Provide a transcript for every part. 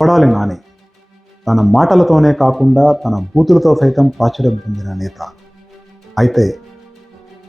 కొడాలి నాని. తన మాటలతోనే కాకుండా తన బూతులతో సైతం ప్రాచుర్యం పొందిన నేత. అయితే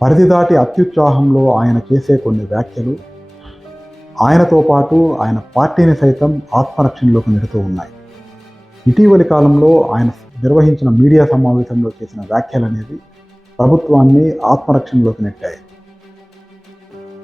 పరిధి దాటి అత్యుత్సాహంలో ఆయన చేసే కొన్ని వ్యాఖ్యలు ఆయనతో పాటు ఆయన పార్టీని సైతం ఆత్మరక్షణలోకి నెడుతూ ఉన్నాయి. ఇటీవలి కాలంలో ఆయన నిర్వహించిన మీడియా సమావేశంలో చేసిన వ్యాఖ్యలు అనేవి ప్రభుత్వాన్ని ఆత్మరక్షణలోకి నెట్టాయి.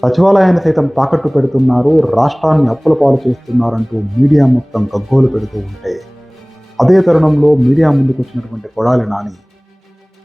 సచివాలయాన్ని సైతం తాకట్టు పెడుతున్నారు రాష్ట్రాన్ని అప్పుల పాలు చేస్తున్నారంటూ మీడియా మొత్తం గగ్గోలు పెడుతూ ఉంటే అదే తరుణంలో మీడియా ముందుకు వచ్చినటువంటి కొడాలి నాని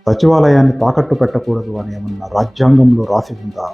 సచివాలయాన్ని తాకట్టు పెట్టకూడదు అని ఏమన్నా రాజ్యాంగంలో రాసి ఉందా?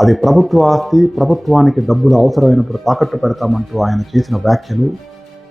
అది ప్రభుత్వ ఆస్తి ప్రభుత్వానికి డబ్బులు అవసరమైనప్పుడు తాకట్టు పెడతామంటూ ఆయన చేసిన వ్యాఖ్యలు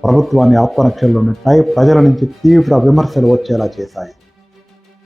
ప్రభుత్వాన్ని ఆత్మరక్షల్లో నెట్టాయి ప్రజల నుంచి తీవ్ర విమర్శలు వచ్చేలా చేశాయి.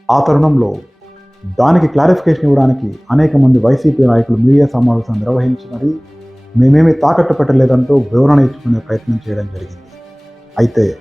ఆ తరుణంలో దానికి క్లారిఫికేషన్ ఇవ్వడానికి అనేక మంది వైసీపీ నాయకులు మీడియా సమావేశం నిర్వహించి మరి మేమేమి తాకట్టు పెట్టలేదంటూ వివరణ ఇచ్చుకునే ప్రయత్నం చేయడం జరిగింది. అయితే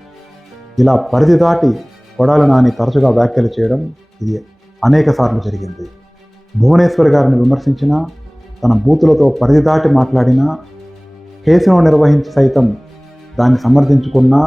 ఇలా పరిధి దాటి కొడాలి నాని తరచుగా వ్యాఖ్యలు చేయడం ఇది అనేక సార్లు జరిగింది. భువనేశ్వర్ గారిని విమర్శించిన తన బూతులతో పరిధి దాటి మాట్లాడినా కేసును నిర్వహించి సైతం దాన్ని సమర్థించుకున్నా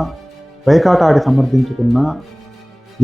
పేకాటాడి సమర్థించుకున్నా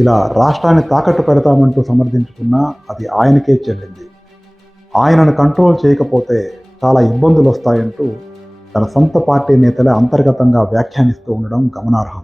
ఇలా రాష్ట్రాన్ని తాకట్టు పెడతామంటూ సమర్థించుకున్నా అది ఆయనకే చెల్లింది. ఆయనను కంట్రోల్ చేయకపోతే చాలా ఇబ్బందులు వస్తాయంటూ తన సొంత పార్టీ నేతలే అంతర్గతంగా వ్యాఖ్యానిస్తూ ఉండడం గమనార్హం.